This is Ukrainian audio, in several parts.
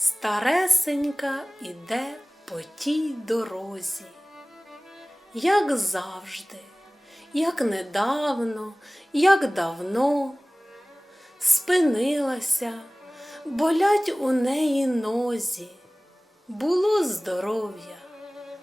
Старесенька іде по тій дорозі, як завжди, як недавно, як давно, спинилася, болять у неї нозі, було здоров'я,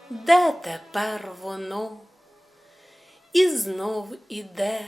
де тепер воно? І знов іде,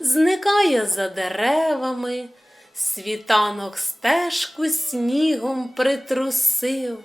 зникає за деревами, світанок стежку снігом притрусив.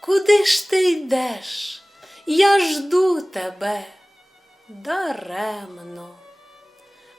Куди ж ти йдеш? Я жду тебе даремно.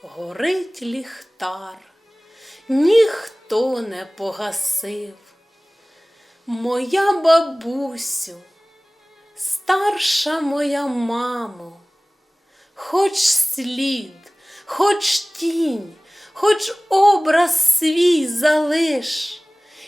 Горить ліхтар, ніхто не погасив. Моя бабусю, старша моя мамо, хоч слід, хоч тінь, хоч образ свій залиш,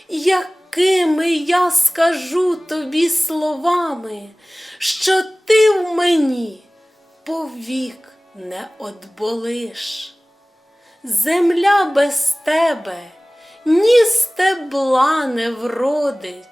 якими я скажу тобі словами, що ти в мені повік не одболиш. Земля без тебе ні стебла не вродить,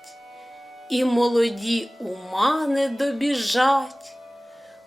і молоді ума не добіжать.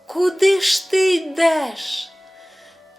Куди ж ти йдеш?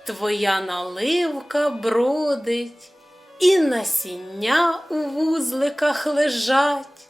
Твоя наливка бродить, і насіння у вузликах лежать.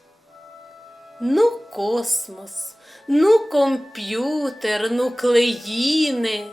Ну, космос, ну, комп'ютер, нуклеїни,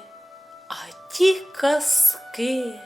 а ті казки,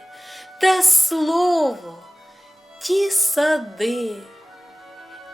те слово, ті сади.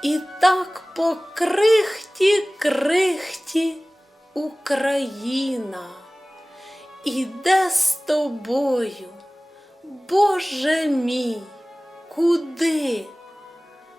І так по крихті крихті Україна іде з тобою, Боже мій, куди?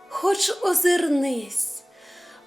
Хоч озирнись,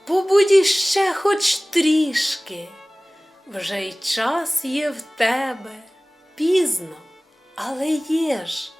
побудь іще хоч трішки, вже й час є в тебе, пізно, але є ж.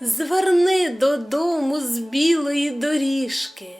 Зверни додому з білої доріжки,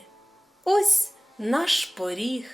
ось наш поріг,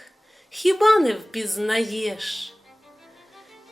хіба не впізнаєш?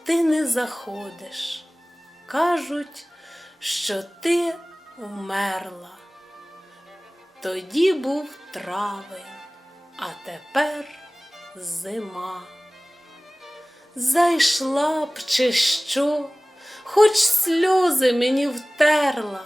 Ти не заходиш, кажуть, що ти вмерла. Тоді був травень, а тепер зима. Зайшла б чи що, хоч сльози мені втерла,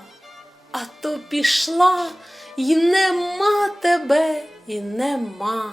а то пішла й нема тебе, і нема.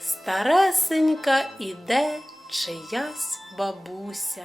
Старесенька іде чиясь бабуся.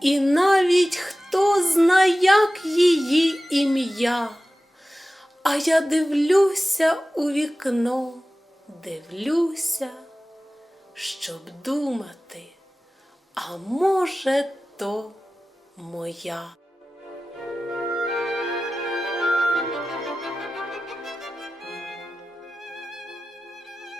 І навіть хто зна, як її ім'я. А я дивлюся у вікно, дивлюся, щоб думати, а може, то моя.